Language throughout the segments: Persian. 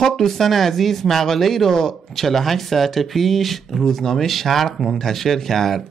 خب دوستان عزیز مقاله ای رو 48 ساعت پیش روزنامه شرق منتشر کرد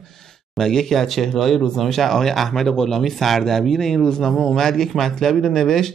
و یکی از چهرهای روزنامه شرق آقای احمد غلامی سردبیر این روزنامه اومد یک مطلبی رو نوشت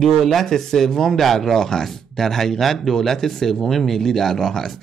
دولت سوم در راه است. در حقیقت دولت سوم ملی در راه است.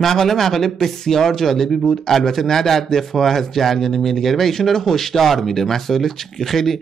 مقاله مقاله بسیار جالبی بود البته نه در دفاع از جریان ملیگری و ایشون داره هشدار میده. مسائل خیلی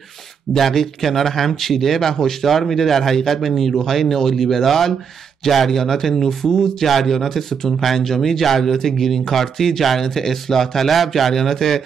دقیق کنار هم چیده و هشدار میده در حقیقت به نیروهای نئولیبرال جریانات نفوذ جریانات ستون پنجمی جریانات گرین کارتی جریانات اصلاح طلب جریانات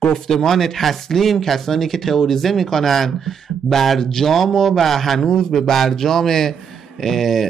گفتمان تسلیم کسانی که تئوریزه می‌کنن برجام و, و هنوز به برجام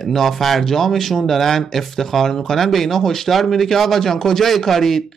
نافرجامشون دارن افتخار می‌کنن. به اینا هشدار میده که آقا جان کجای کارید؟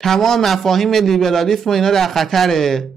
تمام مفاهیم لیبرالیسم و اینا در خطره.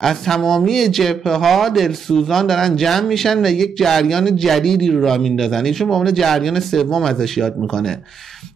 از تمامی جبهه ها دلسوزان دارن جمع میشن و یک جریان جدیدی رو را میندازن. ایشون به عنوان جریان سوم ازش یاد می‌کنه.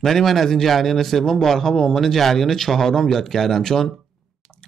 ولی من از این جریان سوم بارها به عنوان جریان چهارم یاد کردم. چون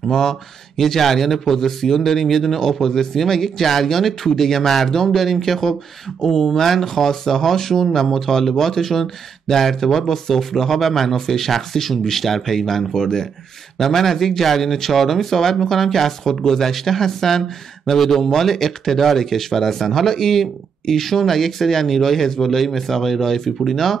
ما یه جریان پوزیسیون داریم یه دونه اپوزیسیون و یک جریان توده مردم داریم که خب عموما خواسته هاشون و مطالباتشون در ارتباط با سفره ها و منافع شخصیشون بیشتر پیوند خورده. و من از یک جریان چهارمی صحبت می‌کنم که از خود گذشته هستن و به دنبال اقتدار کشور هستن. حالا این ایشون و یک سری از نیروهای حزب اللهی مثل آقای رایفی پورینا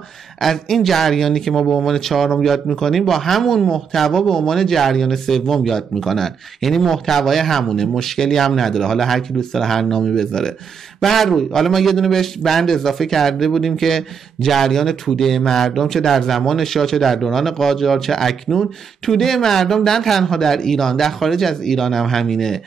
از این جریانی که ما به عنوان چهارم یاد می‌کنیم با همون محتوا به عنوان جریان سوم یاد می‌کنن. یعنی محتوای همونه مشکلی هم نداره. حالا هر کی دوست داره هر نامی بذاره. به هر روی حالا ما یه دونه بهش بند اضافه کرده بودیم که جریان توده مردم چه در زمان شاه چه در دوران قاجار چه اکنون. توده مردم نه تنها در ایران در خارج از ایران هم همینه.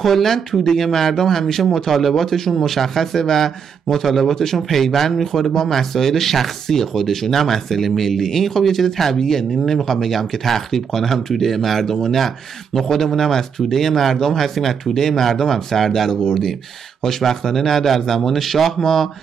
کلا توده مردم همیشه مطالباتشون مشخصه و مطالباتشون پیوند می‌خوره با مسائل شخصی خودشون نه مسئله ملی. این خب یه چیز طبیعیه. نمی‌خوام بگم که تخریب کنم توده مردم و نه. ما خودمون از توده مردم هستیم از توده مردم هم سر در آوردیم. خوشبختانه نه در زمان شاه ما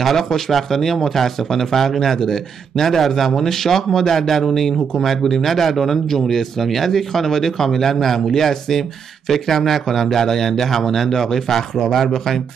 حالا خوشبختانه یا متاسفانه فرقی نداره. نه در زمان شاه ما در درون این حکومت بودیم نه در دوران جمهوری اسلامی. از یک خانواده کاملا معمولی هستیم. فکرم نکنم در آینده همانند آقای فخرآور بخوایم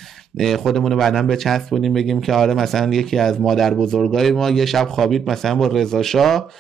خودمون رو بعدا به چسب بودیم بگیم که آره مثلا یکی از مادر بزرگای ما یه شب خوابید مثلا با رضا شاه.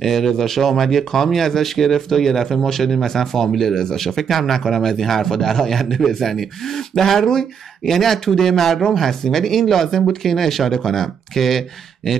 رضا اومد یه کامی ازش گرفت و یه دفعه ما شدیم مثلا فامیل رضا فکر هم نکنم از این حرفا در آینده بزنیم. به هر روی یعنی از توده مردم هستیم. ولی این لازم بود که اینا اشاره کنم که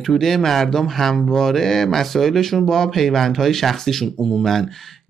توده مردم همواره مسائلشون با پیوندهای شخصیشون عموما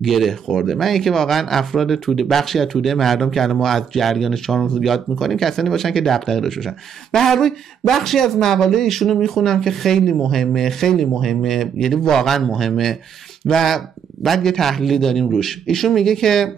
گره خورده. من اینکه واقعا افراد توده بخشی از توده مردم که ما از جریان چهارم یاد می‌کنیم کسانی باشن که دغدغه داشته باشن. به هر روی بخشی از مقاله ایشونو می‌خونم که خیلی مهمه خیلی مهمه یعنی واقعا مهمه. و بعد یه تحلیلی داریم روش. ایشون میگه که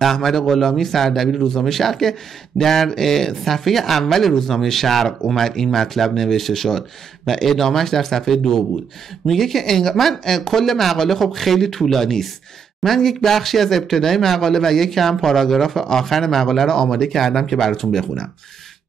احمد غلامی سردبیر روزنامه شرق که در صفحه اول روزنامه شرق اومد این مطلب نوشته شد و ادامهش در صفحه دو بود. میگه که من کل مقاله خب خیلی طولانی است. من یک بخشی از ابتدای مقاله و یک هم پاراگراف آخر مقاله رو آماده کردم که براتون بخونم.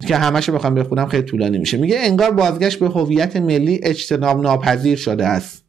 که همشو بخوام بخونم خیلی طولانی میشه. میگه انگار بازگشت به هویت ملی اجتناب ناپذیر شده است.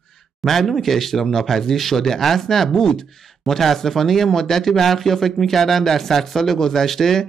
معلومه که اجتناب ناپذیر شده است نه بود متاسفانه یه مدتی برخی فکر می‌کردن در صد سال گذشته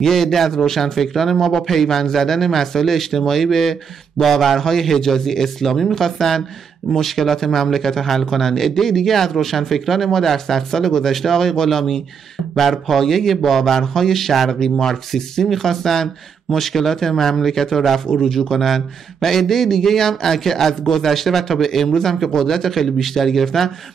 یه عده از روشنفکران ما با پیوند زدن مسائل اجتماعی به باورهای حجازی اسلامی می‌خواستن مشکلات مملکت رو حل کنند عده دیگه از روشنفکران ما در صد سال گذشته آقای غلامی بر پایه باورهای شرقی مارکسیستی می‌خواستن مشکلات مملکت رو رفع و رجوع کنن. و عده دیگه هم که از گذشته و تا به امروز هم که قدرت خیلی بیشتری گرفتن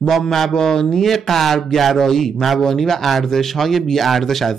با مبانی غربگرایی مبانی و ارزش های بی ارزش از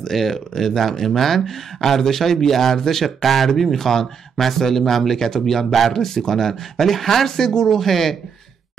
من ارزش های بی ارزش غربی می‌خوان مسائل مملکت رو بیان بررسی کنن. ولی هر سه گروه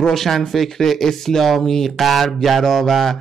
روشنفکر اسلامی غربگرا و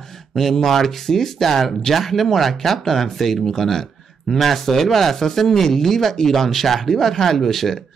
مارکسیست در جهل مرکب دارن سیر می‌کنن. مسائل بر اساس ملی و ایران شهری باید حل بشه.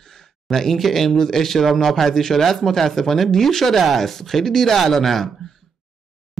و اینکه امروز اشترام ناپذیر شده است متاسفانه دیر شده است. خیلی دیره الانم.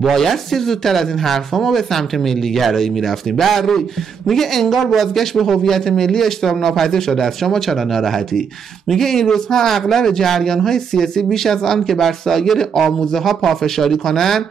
باید سیر زودتر از این حرفها ما به سمت ملی گرایی می‌رفتیم بر روی میگه انگار بازگشت به هویت ملی اشترام ناپذیر شده است. شما چرا ناراحتی؟ میگه این روزها اغلب جریان های سیاسی بیش از آن که بر سایر آموزه ها پافشاری کنن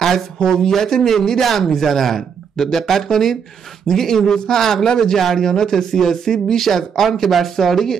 از هویت ملی دم می‌زنن. دقت کنید. میگه این روزها اغلب جریانات سیاسی بیش از آن که بر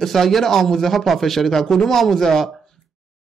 سایر آموزه ها پافشاری کنند. کدوم آموزه ها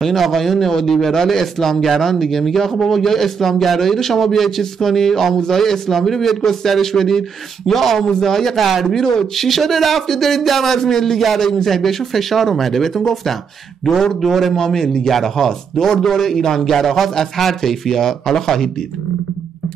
این آقایون نئولیبرال اسلامگران دیگه. میگه آخه بابا یا اسلامگرایی رو شما بیاید چیز کنید آموزه های اسلامی رو بیاید گسترش بدید یا آموزه های غربی رو چی شده رفتید دارید دم از ملی گرایی می‌زنید؟ بهشون فشار اومده. بهتون گفتم دور دور ما ملی هاست دور دور ایران هاست از هر طیفی ها حالا خواهید دید.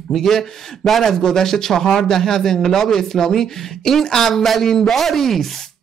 میگه بعد از گذشت چهار دهه از انقلاب اسلامی این اولین باری است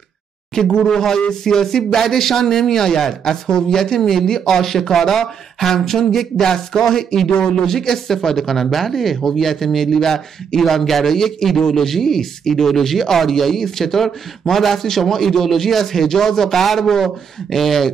که گروه های سیاسی بدشان نمیآید. از هویت ملی آشکارا همچون یک دستگاه ایدئولوژیک استفاده کنند. بله هویت ملی و ایرانگرایی یک ایدئولوژی است. ایدئولوژی آریایی است. چطور؟ ما رفتی شما ایدئولوژی از حجاز و غرب و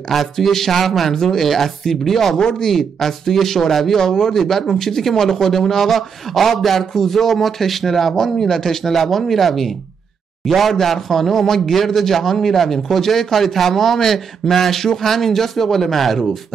از توی شرق منظور از سیبری آوردید. از توی شوروی آوردید. بعد اون چیزی که مال خودمون آقا آب در کوزه و ما تشنه روان میره تشنه لبان می‌رویم. یار در خانه و ما گرد جهان می رویم کجای کاری؟ تمام معشوق همینجاست به قول معروف.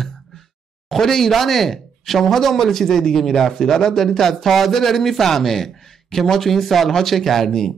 خود ایرانه. شماها دنبال چیزای دیگه می‌رفتید. حالا دارید تازه داری می‌فهمه که ما تو این سالها چه کردیم.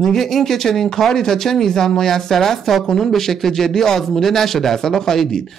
میگه این که چنین کاری تا چه میزان میسر است تا کنون به شکل جدی آزموده نشده است. حالا خواهید دید.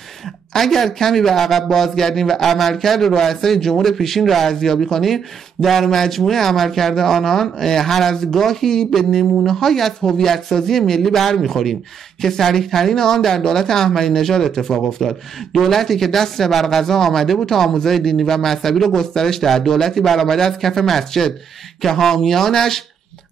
اگر کمی به عقب بازگردیم و عملکرد رؤسای جمهور پیشین را ارزیابی کنیم در مجموعه عملکرد آنان هر از گاهی به نمونه های از هویت سازی ملی برمیخوریم که سریح ترین آن در دولت احمدی نژاد اتفاق افتاد. دولتی که دست بر غذا آمده بود تا آموزهای دینی و مذهبی را گسترش دهد. دولتی برآمده از کف مسجد که حامیانش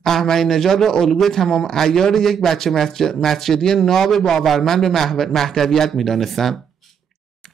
احمدی نژاد را الگوی تمام ایار یک بچه مسجدی ناب باورمند به مهدویت می‌دانستند.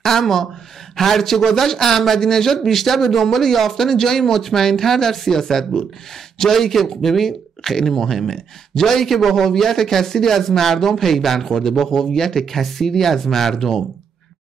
اما هرچه گذشت احمدی نژاد بیشتر به دنبال یافتن جایی مطمئنتر در سیاست بود. جایی که ببین خیلی مهمه. جایی که با هویت کثیری از مردم پیوند خورده. با هویت کثیری از مردم.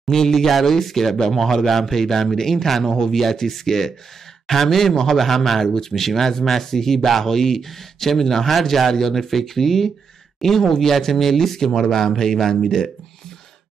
ملیگرایی است که به ماها رو به هم پیوند میده. این تنها هویتی است که همه ماها به هم مربوط میشیم. از مسیحی بهایی چه می‌دونم هر جریان فکری این هویت ملی است که ما رو به هم پیوند میده.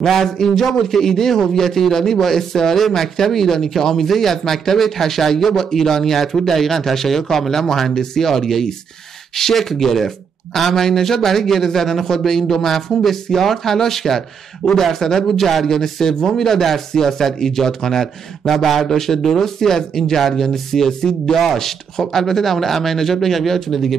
و از اینجا بود که ایده هویت ایرانی با استعاره مکتب ایرانی که آمیزه ای از مکتب تشیع با ایرانیت بود دقیقا تشیع کاملا مهندسی آریایی است. شکل گرفت. احمدی نژاد برای گره زدن خود به این دو مفهوم بسیار تلاش کرد. او در صدد بود جریان سومی را در سیاست ایجاد کند و برداشت درستی از این جریان سیاسی داشت. خب البته در مورد احمدی نژاد بگم یادتونه دیگه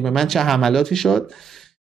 به من چه حملاتی شد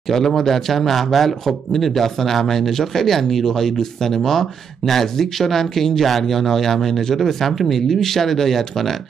که حالا ما در چند محول خب می‌دونید داستان احمدی نژاد خیلی از نیروهای دوستان ما نزدیک شدن که این جریان های احمدی نژاد به سمت ملی بیشتر هدایت کنن.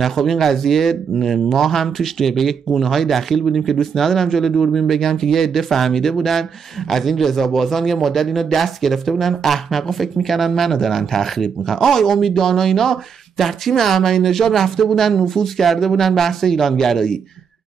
و خب این قضیه ما هم توش به یک گونه های دخیل بودیم که دوست ندارم جلو دوربین بگم که یه عده فهمیده بودن از این رضا بازان یه مدت اینو دست گرفته بودن احمقا فکر می‌کنن منو دارن تخریب می‌کنن. آی امید دانا اینا در تیم احمدی نژاد رفته بودن نفوذ کرده بودن بحث ایرانگرایی.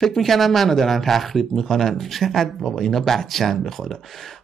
فکر می‌کنن منو دارن تخریب می‌کنن. چقدر بابا اینا بچن به خدا.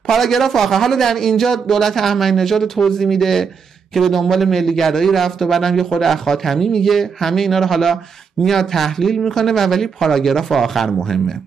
پاراگراف آخر. حالا در اینجا دولت احمدی نژاد توضیح میده. که به دنبال ملیگرایی رفت و بعدم یه خود خاتمی میگه همه اینا رو حالا میاد تحلیل می‌کنه و ولی پاراگراف آخر مهمه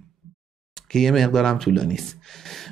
که یه مقدارم طولانی است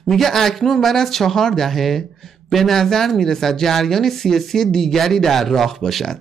میگه اکنون بعد از چهار دهه به نظر می‌رسد جریان سیاسی دیگری در راه باشد.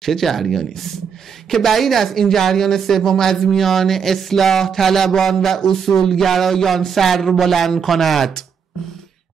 چه جریانی است؟ که بعید است این جریان سوم از میان اصلاح طلبان و اصولگرایان سر بلند کند.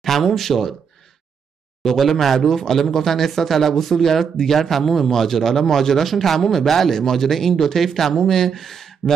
تموم شد. به قول معروف حالا می‌گفتن اصلاح طلب اصولگرا دیگر تموم ماجرا. حالا ماجراشون تمومه بله ماجرا این دو طیف تمومه و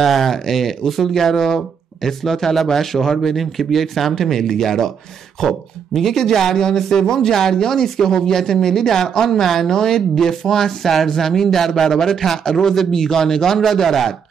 اصولگرا اصلاح طلب باید شعار بدیم که بیایید سمت ملیگرا. خب میگه که جریان سوم جریانی است که هویت ملی در آن معنای دفاع از سرزمین در برابر تعرض بیگانگان را دارد.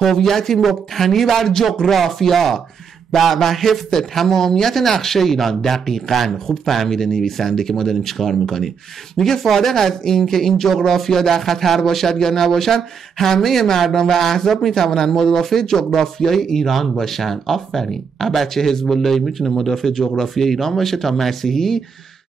هویتی مبتنی بر جغرافیا. و, و حفظ تمامیت نقشه ایران. دقیقا. خوب فهمیده نویسنده که ما داریم چیکار می‌کنیم. میگه فارغ از این که این جغرافیا در خطر باشد یا نباشد همه مردم و احزاب می‌توانند مدافع جغرافیای ایران باشن آفرین. بچه حزب الله می‌تونه مدافع جغرافیای ایران باشه تا مسیحی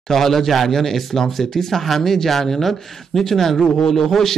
تا حالا جریان اسلام ستیزه و همه جریانات می‌تونن رو حول و حوش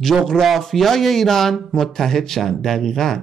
جغرافیای ایران متحد شن دقیقا.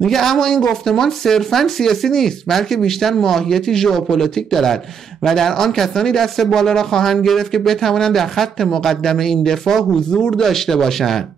میگه اما این گفتمان صرفا سیاسی نیست بلکه بیشتر ماهیتی ژئوپلیتیک دارد و در آن کسانی دست بالا را خواهند گرفت که بتوانند در خط مقدم این دفاع حضور داشته باشند.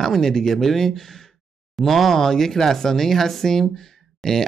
همینه دیگه ببینید. ما یک رسانه ای هستیم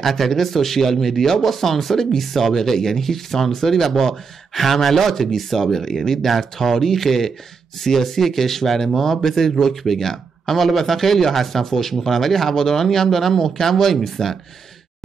از طریق سوشیال مدیا با سانسور بی سابقه یعنی هیچ سانسوری و با حملات بی سابقه یعنی در تاریخ سیاسی کشور ما بذارید رک بگم. هم حالا مثلا خیلی ها هستن فوش می‌کنن ولی هوادارانی هم دارن محکم وای میستن.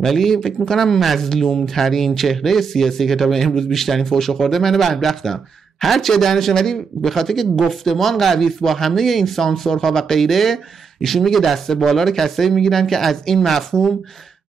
ولی فکر می‌کنم مظلوم ترین چهره سیاسی که تا به امروز بیشترین فوش خورده من بدبختم هر چه درنشه ولی به خاطر که گفتمان قوی با همه این سانسورها و غیره ایشون میگه دست بالا رو کسایی می‌گیرن که از این مفهوم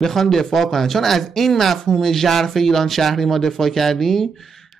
بخوان دفاع کنن. چون از این مفهوم ژرف ایران شهری ما دفاع کردیم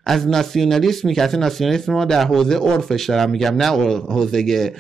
از ناسیونالیسمی که اصلا ناسیونالیسم ما در حوزه عرفش دارم میگم نه حوزه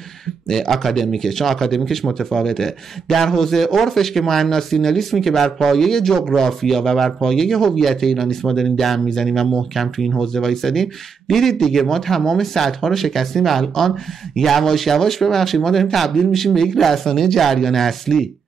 اکادمیکش چون اکادمیکش متفاوته. در حوزه عرفش که ما ناسیونالیسمی که بر پایه جغرافیا و بر پایه هویت ایرانیسم ما داریم دم می‌زنیم و محکم تو این حوزه وایسادیم دیدید دیگه ما تمام سطح ها رو شکستیم و الان یواش یواش ببخشید ما داریم تبدیل میشیم به یک رسانه جریان اصلی.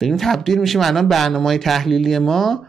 داریم تبدیل میشیم الان برنامه تحلیلی ما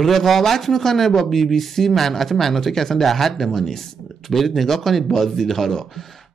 رقابت می‌کنه با بی بی سی مناطق که اصلا در حد ما نیست. برید نگاه کنید بازدیدها رو.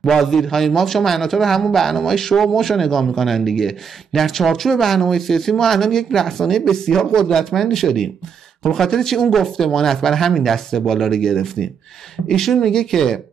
بازدیدهای ما شما مناطق رو همون برنامه های شو موش رو نگاه می‌کنن دیگه. در چارچوب برنامه سیاسی ما الان یک رسانه بسیار قدرتمندی شدیم. خب خاطر چی اون گفتمان است؟ برای همین دسته بالا رو گرفتیم. ایشون میگه که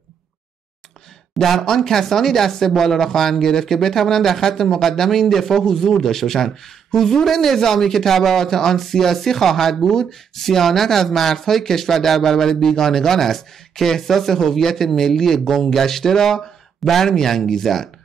در آن کسانی دست بالا را خواهند گرفت که بتوانند در خط مقدم این دفاع حضور داشته باشند. حضور نظامی که تبعات آن سیاسی خواهد بود سیانت از مرزهای کشور در برابر بیگانگان است که احساس هویت ملی گمگشته را برمیانگیزد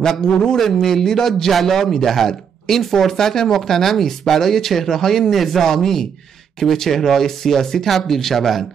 و غرور ملی را جلا می‌دهد. این فرصت مقتنمی است برای چهره های نظامی که به چهره های سیاسی تبدیل شوند.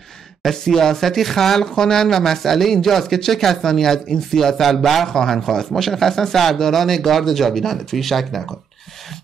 سیاستی خلق کنند و مسئله اینجاست که چه کسانی از این سیاست برخواهند خواست. مشخصا سرداران گارد جاویدانه. توی شک نکن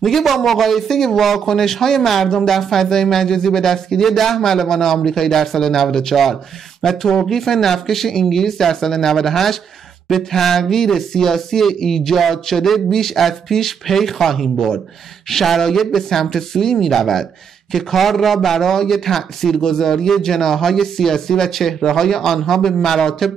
میگه با مقایسه واکنش های مردم در فضای مجازی به دستگیری ده ملوان آمریکایی در سال 94 و توقیف نفکش انگلیس در سال 98 به تغییر سیاسی ایجاد شده بیش از پیش پی خواهیم برد. شرایط به سمت سوی می رود که کار را برای تاثیرگذاری جناهای سیاسی و چهره های آنها به مراتب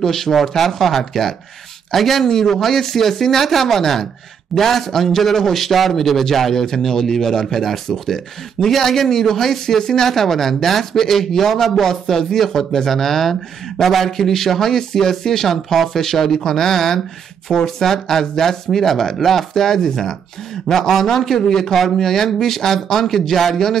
دشوارتر خواهد کرد. اگر نیروهای سیاسی نتوانند دست اینجا داره هشدار میده به جریانات نئولیبرال پدر سوخته. میگه اگر نیروهای سیاسی نتوانند دست به احیا و بازسازی خود بزنند و بر کلیشه های سیاسیشان پافشاری کنند فرصت از دست می‌رود. رفته عزیزم. و آنان که روی کار میآیند بیش از آن که جریان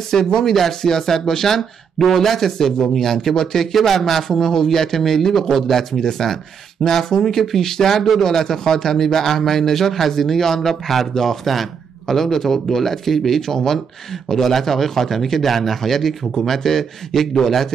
سومی در سیاست باشند دولت سومی که با تکیه بر مفهوم هویت ملی به قدرت می‌رسند مفهومی که پیشتر دو دولت خاتمی و احمدی نژاد هزینه آن را پرداختن. حالا اون دو دولت که به هیچ عنوان با دولت آقای خاتمی که در نهایت یک حکومت یک دولت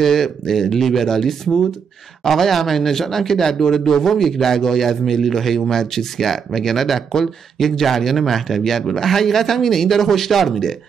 لیبرالیسم بود. آقای احمدی نژاد هم که در دور دوم یک رگایی از ملی رو هی اومد چیز کرد. وگرنه در کل یک جریان مهدویت بود. و حقیقت هم اینه این داره هشدار میده.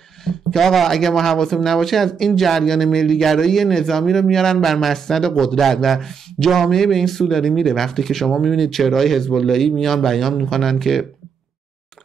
که آقا اگه ما حواسمون نباشه از این جریان ملیگرایی نظامی رو میارن بر مسند قدرت و جامعه به این سو داره میره. وقتی که شما می‌بینید چرای حزب میان بیان می‌کنن که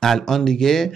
الان دیگه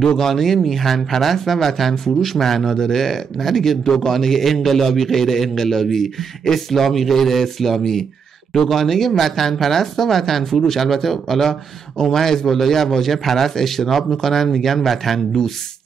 دوگانه میهن پرست و وطن فروش معنا داره. نه دیگه دوگانه انقلابی غیر انقلابی اسلامی غیر اسلامی. دوگانه وطن پرست و وطن فروش. البته حالا عموما حزب الله واژه پرست اجتناب می‌کنن میگن وطن دوست.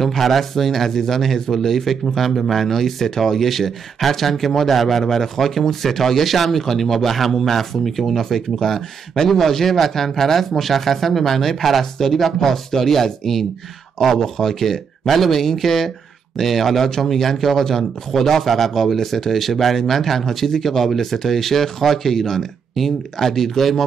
چون پرست و این عزیزان حزب فکر می‌کنن به معنای ستایشه. هرچند که ما در برابر خاکمون ستایش هم می‌کنیم ما به همون مفهومی که اونا فکر می‌کنن. ولی واژه وطن پرست مشخصا به معنای پرستاری و پاسداری از این آب و خاکه ولی به این که حالا چون میگن که آقا جان خدا فقط قابل ستایشه. برای من تنها چیزی که قابل ستایشه خاک ایرانه. این عدیدگاه ما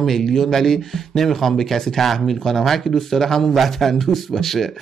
میلیون ولی نمی‌خوام به کسی تحمیل کنم. هر کی دوست داره همون وطن دوست باشه.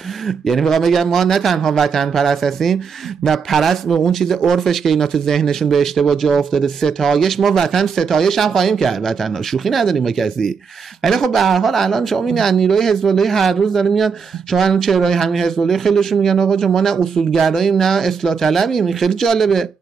یعنی می‌خوام بگم ما نه تنها وطن پرست هستیم و پرست به اون چیز عرفش که اینا تو ذهنشون به اشتباه جا افتاده ستایش. ما وطن ستایش هم خواهیم کرد وطن شوخی نداریم با کسی. ولی خب به هر حال الان شما این نیروی حزب هر روز داره میاد شما الان چهرهای همین حزب الله خیلیشون میگن آقا ما نه اصولگراییم نه اصلاح طلبیم. خیلی جالبه.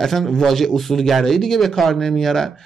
اصلا واژه اصولگرایی دیگه به کار نمیارن.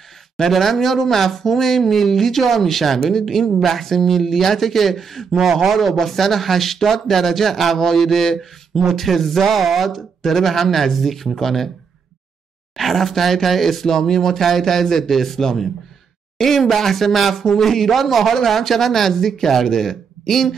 و دارن میان رو مفهوم ملی جا میشن. ببینید این بحث ملیته که ماها رو با 180 درجه عقاید متضاد داره به هم نزدیک می‌کنه. طرف ته ته اسلامی ما ته ته ضد اسلامی این بحث مفهوم ایران ماها رو به هم چقدر نزدیک کرده؟ این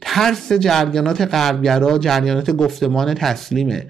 ترس جریانات غربگرا جریانات گفتمان تسلیمه.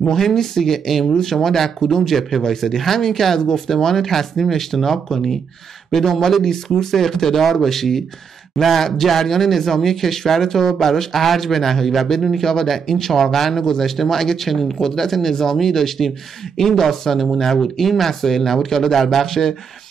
مهم نیست دیگه امروز شما در کدوم جبهه وایسادی؟ همین که از گفتمان تسلیم اجتناب کنی به دنبال discourse اقتدار باشی و جریان نظامی کشورت رو براش ارج بنهایی و بدونی که آقا در این چهار قرن گذشته ما اگه چنین قدرت نظامی داشتیم این داستانمون نبود این مسائل نبود که حالا در بخش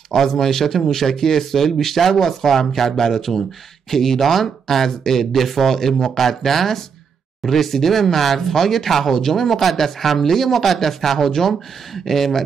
آزمایشات موشکی اسرائیل بیشتر باز خواهم کرد براتون که ایران از دفاع مقدس رسیده به مرزهای تهاجم مقدس حمله مقدس تهاجم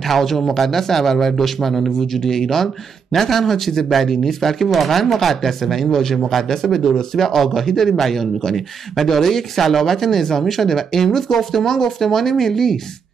تهاجم مقدس در برابر دشمنان وجودی ایران نه تنها چیز بدی نیست بلکه واقعا مقدسه و این واژه مقدسه به درستی و آگاهی داریم بیان می‌کنیم. و دارای یک صلابت نظامی شده و امروز گفتمان گفتمان ملی است.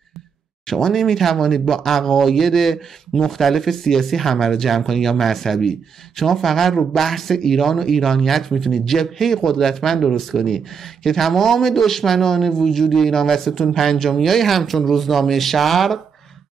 شما نمی‌توانید با عقاید مختلف سیاسی همه رو جمع کنید یا مذهبی. شما فقط رو بحث ایران و ایرانیت می‌تونید. جبهه قدرتمند درست کنید. که تمام دشمنان وجودی ایران و ستون پنجمی های همچون روزنامه شرق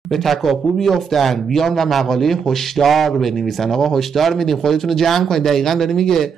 به تکاپو بیافتن. بیان و مقاله هشدار بنویسن. آقا هشدار میدیم. خودتون رو جمع کنید. دقیقا داره میگه.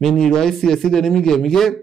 به نیروهای سیاسی داره میگه. میگه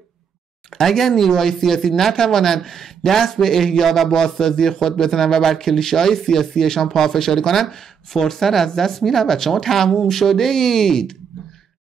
اگر نیروهای سیاسی نتوانند دست به احیا و بازسازی خود بزنند و بر کلیشه های سیاسیشان پافشاری کنند فرصت از دست می رود شما تموم شده اید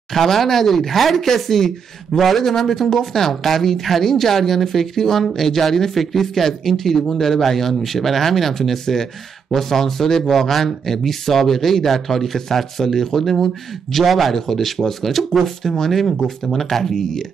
خبر ندارید. هر کسی وارد من بهتون گفتم قوی ترین جریان فکری آن جریان فکری است که از این تریبون داره بیان میشه. برای همین هم تونسته با سانسور واقعا بی سابقه ای در تاریخ 100 ساله خودمون جا برای خودش باز کنه. چون گفتمانه ببین گفتمان قویه.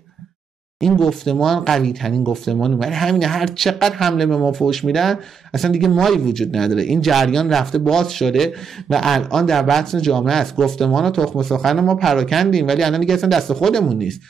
این گفتمان قوی ترین گفتمان ولی همینه هر چقدر حمله به ما فوش میدن اصلا دیگه مایی وجود نداره. این جریان رفته باز شده و الان در بطن جامعه است. گفتمان و تخم سخن ما پراکندیم ولی الان دیگه اصلا دست خودمون نیست.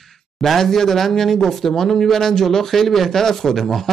بعضیا دارن میان این گفتمان رو می‌برن جلو خیلی بهتر از خود ما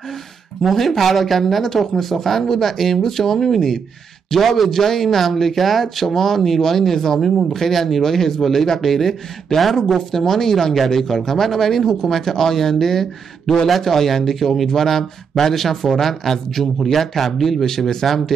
مهم پراکندن تخم سخن بود و امروز شما می‌بینید جا به جای این مملکت شما نیروهای نظامیمون خیلی از نیروهای حزب و غیره در گفتمان ایرانگرایی کار می‌کنن. بنابراین حکومت آینده دولت آینده که امیدوارم بعدش هم فورا از جمهوریت تبدیل بشه به سمت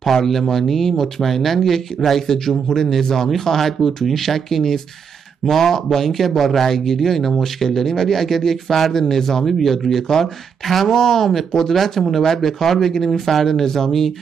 پارلمانی مطمئنا یک رئیس جمهور نظامی خواهد بود. تو این شکی نیست. ما با اینکه با رأیگیری و اینا مشکل داریم ولی اگر یک فرد نظامی بیاد روی کار تمام قدرتمون رو باید به کار بگیریم. این فرد نظامی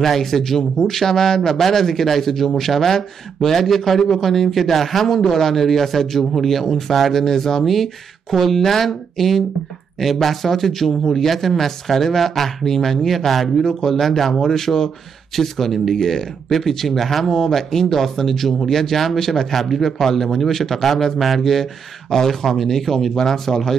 رئیس جمهور شود و بعد از اینکه رئیس جمهور شود باید یه کاری بکنیم که در همون دوران ریاست جمهوری اون فرد نظامی کلا این بساط جمهوریت مسخره و اهریمنی غربی رو کلا دمارش رو چیز کنیم دیگه. بپیچیم به هم و این داستان جمهوریت جمع بشه و تبدیل به پارلمانی بشه تا قبل از مرگ آقای خامنه ای که امیدوارم سالهای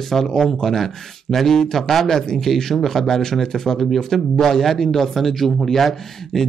سال عمر کنن. ولی تا قبل از اینکه ایشون بخواد براشون اتفاقی بیفته باید این داستان جمهوریت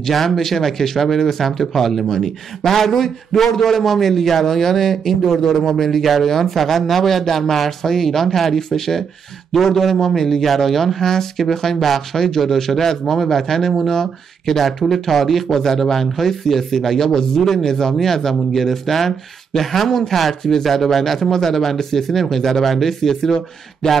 جمع بشه و کشور بره به سمت پارلمانی. و هر روی دور دور ما ملیگرایان این دور دور ما ملیگرایان فقط نباید در مرزهای ایران تعریف بشه. دور دور ما ملیگرایان هست که بخوایم بخشهای جدا شده از مام وطنمون که در طول تاریخ با زدوبندهای سیاسی و یا با زور نظامی ازمون گرفتن به همون ترتیب زدوبند. حتی ما زدوبند سیاسی نمی‌کنیم زدوبندهای سیاسی رو در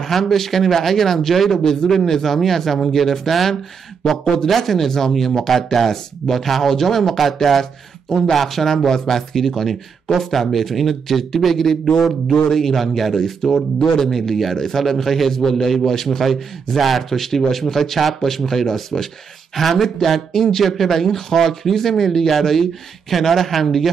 هم بشکنیم و اگر هم جایی رو به زور نظامی ازمون گرفتن با قدرت نظامی مقدس با تهاجم مقدس اون بخشان هم بازبستگیری کنیم. گفتم بهتون اینو جدی بگیرید. دور دور ایرانگرایی است دور دور ملی گرایی حالا می‌خوای حزب اللهی باش می‌خوای زرتشتی باش می‌خوای چپ باش می‌خوای راست باش. همه در این جبهه و این خاکریز ملیگرایی کنار همدیگه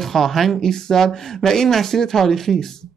خواهند ایستاد و این مسیر تاریخی است.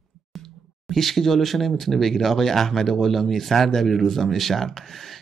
هیچکی جلوشو نمی‌تونه بگیره. آقای احمد غلامی سردبیر روزنامه شرق.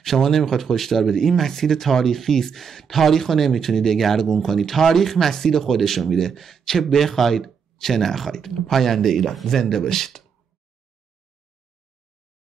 شما نمی‌خواد هشدار بده این مسیر تاریخی است. تاریخ رو نمی‌تونی دگرگون کنی. تاریخ مسیر خودشو میره چه بخواید چه نخواید. پاینده ایران زنده باشید.